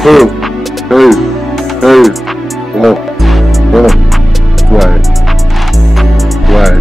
Hey, hey, hey, oh, oh, swag, swag,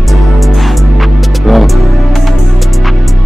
oh,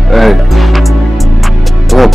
hey, oh,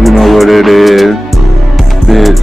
you know what it is, bitch,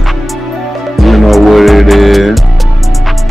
you know what it is,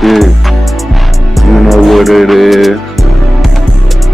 bitch, you know what it is,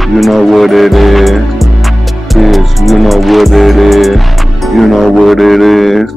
you know what it is, bitch, you know what it is. You know what it is.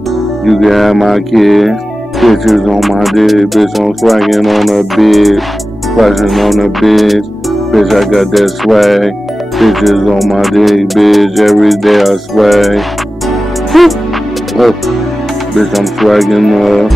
You got my kids. Bitches on my dick. Bitch, I'm swagging on the bitch. Flashing on the bitch. Bitch, I got that swag. Bitches on my dick, bitch. Every day I swag. Oh, bitch, I'm swagging up.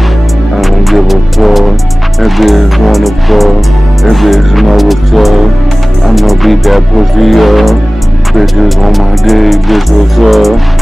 I don't give a fuck. That bitch wanna fuck. That bitch know what's up. I'm gonna beat that pussy up. Bitches on my dick, bitch, what's up?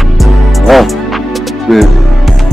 Bitch,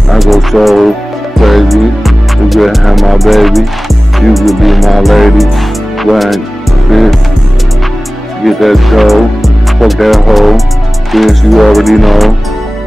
I go so crazy. You could have my baby. You could be my lady. When, bitch, get that dough. Fuck that hoe. Bitch, you already know.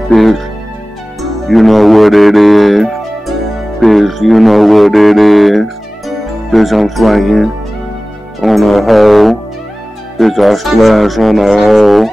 Bitch, you know what it is. Bitch, you know what it is. Bitch, I'm swinging on a hoe. Bitch, I splash on a hoe.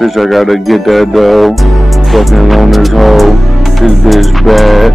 Bitch, I gotta get that dough fucking on this hoe. This bitch bad.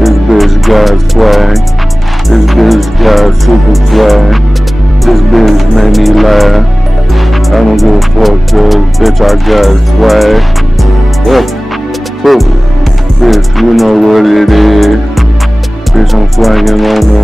This bitch got swag. This bitch got super swag. This bitch made me laugh. I don't give a fuck cause bitch I got swag. What? Who? Bitch, you know what it is. Bitch, I'm swagging on the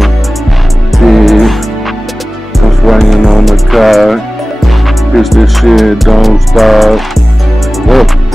bitch. I'm swagging on the car. Bitch, this shit don't stop.